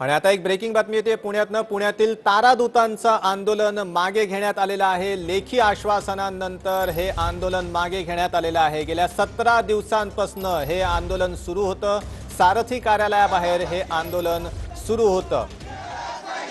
आणि आता एक ब्रेकिंग बातमी येते. पुण्यातनं पुण्यातील तारादूतांचं आंदोलन मागे घेण्यात आलेलं आहे. लेखी आश्वासनानंतर हे आंदोलन मागे घेण्यात आलेलं आहे. गेल्या सतरा दिवसांपासून हे आंदोलन सुरू होतं. सारथी कार्यालयाबाहेर हे आंदोलन सुरू होतं.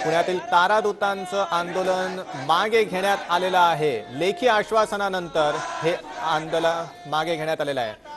पुण्यातील तारादूतांचं आंदोलन मागे घेण्यात आलेलं आहे. लेखी आश्वासनानंतर हे आंदोलन मागे घेण्यात आलेलं आहे.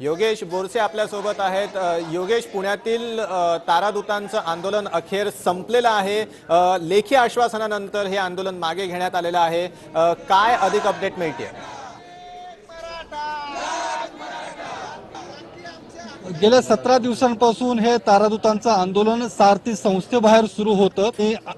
योगेश बोरसे आपल्यासोबत आहेत. योगेश पुण्यातील तारादूतांचं आंदोलन अखेर संपलेलं आहे. लेखी आश्वासनानंतर हे आंदोलन मागे घेण्यात आलेलं आहे. काय अधिक अपडेट मिळते गेल्या सतरा दिवसांपासून हे तारादूतांचं आंदोलन सारथी संस्थेबाहेर सुरू होतं.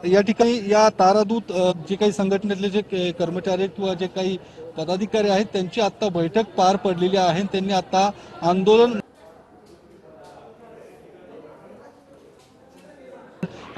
या ठिकाणी या तारादूत जे काही संघटनेतले जे कर्मचारी किंवा जे काही पदाधिकारी आहेत त्यांची आता बैठक पार पडलेली आहे. त्यांनी आता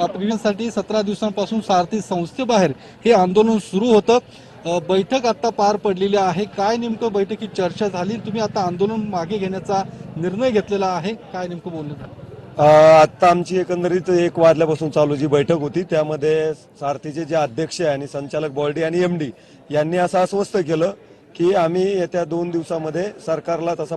आंदोलनसाठी सतरा दिवसांपासून सारथी संस्थेबाहेर हे आंदोलन सुरू होतं. बैठक आता पार पडलेली आहे. काय नेमकं बैठकीत चर्चा झाली? तुम्ही आता आंदोलन मागे घेण्याचा निर्णय घेतलेला आहे. काय नेमकं बोलणं झालं? आत्ता आमची एकंदरीत एक वाजल्यापासून चालू जी बैठक होती त्यामध्ये सारथीचे जे अध्यक्ष आहे आणि संचालक बॉडी आणि एम डी यांनी असं आश्वस्त केलं. की आम्ही येत्या दोन दिवसामध्ये सरकारला तसा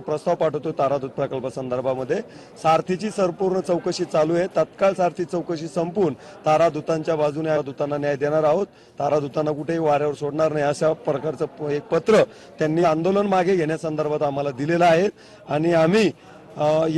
प्रस्ताव पाठवतो तारादूत प्रकल्प संदर्भामध्ये. सारथीची संपूर्ण चौकशी चालू आहे. तत्काळ सारथी चौकशी संपून तारादूतांच्या बाजूने दूतांना न्याय देणार आहोत. तारादूतांना कुठेही वाऱ्यावर सोडणार नाही. अशा प्रकारचं प- एक पत्र त्यांनी आंदोलन मागे घेण्यासंदर्भात आम्हाला दिलेलं आहे. आणि आम्ही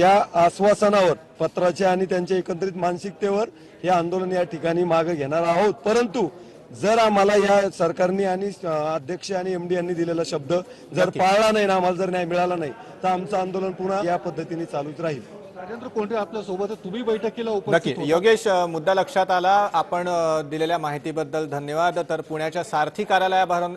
या आश्वासनावर पत्राच्या आणि त्यांच्या एकत्रित मानसिकतेवर हे आंदोलन या ठिकाणी मागे घेणार आहोत. परंतु जर आम्हाला या सरकारने आणि अध्यक्ष आणि एमडी यांनी दिलेला शब्द जर पाळला नाही ना आम्हाला जर न्याय मिळाला नाही तर आमचं आंदोलन पुन्हा या पद्धतीने चालूच राहील. राजेंद्र कोंढरे आपल्यासोबत. तुम्ही बैठकीला नक्की. उपस्थित होता. योगेश मुद्दा लक्षात आला. आपण दिलेल्या माहितीबद्दल धन्यवाद. तर पुण्याच्या सारथी कार्यालयाबाहेर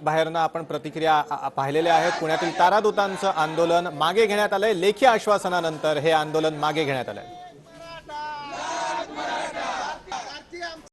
बाहेरनं आपण प्रतिक्रिया पाहिलेल्या आहेत. पुण्यातील तारादूतांचं आंदोलन मागे घेण्यात आलंय. लेखी आश्वासनानंतर हे आंदोलन मागे घेण्यात आलंय.